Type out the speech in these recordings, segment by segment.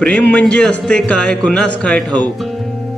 प्रेम म्हणजे असते काय कुणास काय ठाऊक?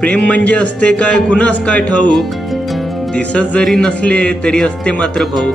प्रेम म्हणजे असते काय कुणास काय ठाऊक? दिसत जरी नसले तरी असते मात्र भाऊक.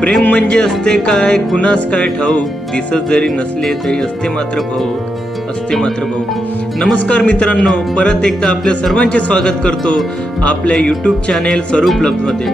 प्रेम म्हणजे असते काय कुणास काय ठाऊक? दिसत जरी नसले तरी असते मात्र भाऊक. असते मात्र भाऊक. नमस्कार मित्रांनो परत एकदा आपल्या सर्वांचे स्वागत करतो आपल्या यूट्यूब चॅनेल स्वरूपमध्ये.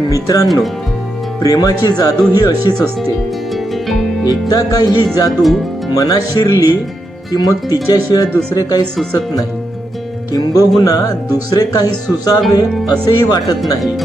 मित्रांनो प्रेमाची जादू ही अशीच असते. एकदा काही ही जादू मनात शिरली की मग तिच्याशिवाय दुसरे काही सुचत नाही. किंबहुना दुसरे काही सुचावे असेही वाटत नाही.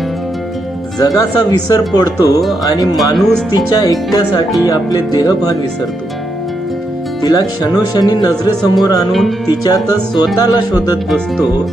जगाचा विसर पडतो आणि माणूस तिच्या एकट्यासाठी आपले देहभान विसरतो. तिला क्षणोक्षणी नजरेसमोर आणून तिच्यातच स्वतःला शोधत बसतो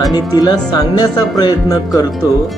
आणि तिला सांगण्याचा प्रयत्न करतो.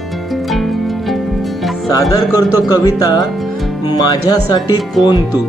सादर करतो कविता माझ्यासाठी कोण तू?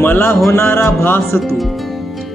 मला होणारा भास तू.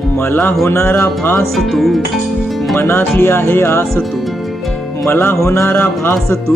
मला होणारा भास तू. मनातली आहे आस तू. मला होणारा भास तू.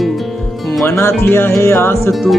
मनातली आहे आस तू.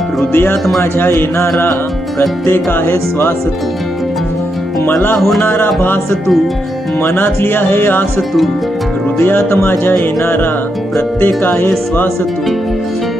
हृदयात माझ्या येणारा प्रत्येक आहे श्वास तू. मला होणारा भास तू मनातली आहे आस तू. हृदयात माझ्या येणारा प्रत्येक आहे श्वास तू.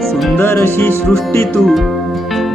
सुंदर अशी सृष्टी तू.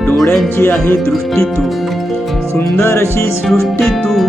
डोळ्यांची आहे दृष्टी तू. सुंदर अशी सृष्टी तू.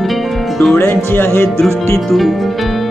डोळ्यांची आहे दृष्टी तू.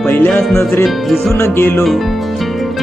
पहिल्याच नजरेत भिजून गेलो.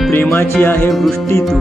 प्रेमाची आहे वृष्टी तू.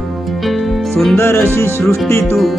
सुंदर अशी सृष्टी तू.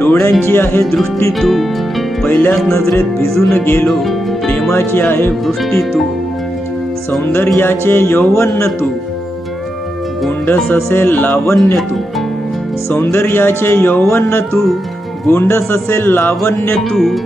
डोळ्यांची आहे दृष्टी तू. पहिल्याच नजरेत भिजून गेलो. प्रेमाची आहे वृष्टी तू. सौंदर्याचे यौवन तू. गोंडस असेल लावण्य तू. सौंदर्याचे यौवन तू. गोंडस असेल लावण्य तू.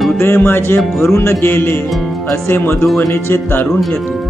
हृदय माझे भरून गेले असे मधुवनेचे तारुण्य तू.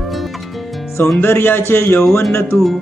सौंदर्याचे यौवन तू.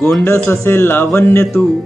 गोंडस असे लावण्य तू.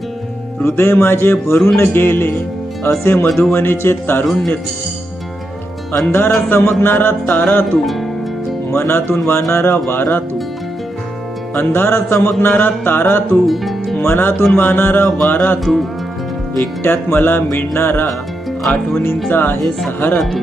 हृदय माझे भरून गेले असे मधुवनेचे तारुण्य तू. अंधारा चमकणारा तारा तू मनातून वाहणारा वारा तू. अंधारा चमकणारा तारा तू मनातून वाहणारा वारा तू. एकट्यात मला मिळणारा आठवणींचा आहे सहारा तू.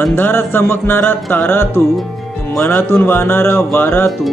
अंधारा चमकणारा तारा तू मनातून वाहणारा वारा तू.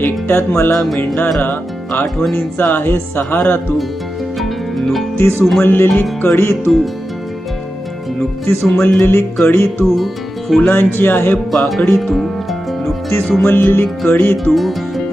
एकट्यात मला मिळणारा आठवणींचा आहे सहारा तू. नुकतीच उमललेली कडी तू. नुकतीच उमललेली कडी तू फुलांची आहे पाकडी तू. नुकतीच उमललेली कडी तू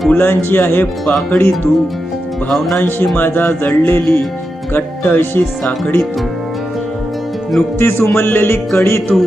फुलांची आहे पाकडी तू. भावनांशी माझा जळलेली घट्ट अशी साखडी तू. नुकतीच उमललेली कडी तू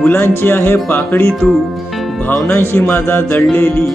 फुलांची आहे पाकडी तू. भावनांशी माझा जळलेली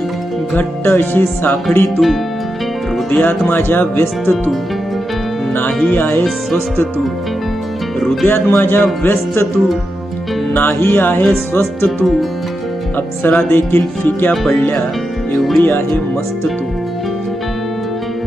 घट्ट अशी साखडी तू. हृदयात माझ्या व्यस्त तू. नाही आहे स्वस्त तू. हृदयात माझ्या व्यस्त तू. नाही आहे स्वस्त तू. अप्सरा देखील फिक्या पडल्या एवढी आहे मस्त तू.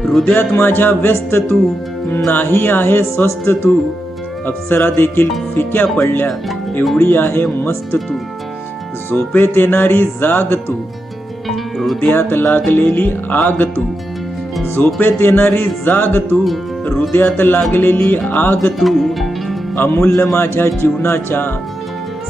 हृदयात माझ्या व्यस्त तू. नाही आहे स्वस्त तू. अप्सरा देखील फिक्या पडल्या एवढी आहे मस्त तू. झोपेत येणारी जाग तू. हृदयात लागलेली आग तू. झोपेत येणारी जाग तू हृदयात लागलेली आग तू अमूल्य माझ्या जीवनाच्या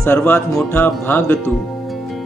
सर्वात मोठा भाग तू.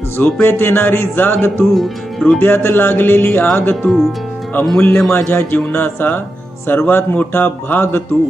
झोपेत येणारी जाग तू हृदयात लागलेली आग तू अमूल्य माझ्या जीवनाचा सर्वात मोठा भाग तू.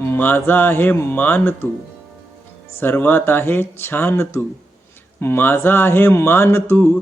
माझा आहे मान तू सर्वात आहे छान तू. माझा आहे मान तू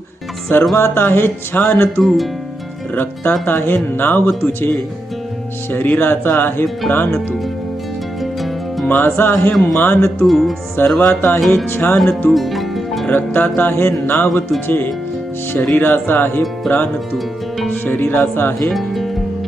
सर्वात आहे छान तू. रक्तात आहे नाव तुझे शरीराचा आहे प्राण तू. माझा आहे मान तू सर्वात आहे छान तू. रक्तात आहे नाव तुझे शरीराचा आहे प्राण तू. शरीराचा आहे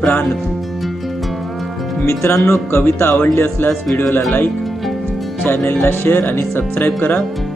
प्राण तू. मित्रांनो कविता आवडली असल्यास व्हिडिओला लाईक चॅनेलला शेअर आणि सबस्क्राईब करा.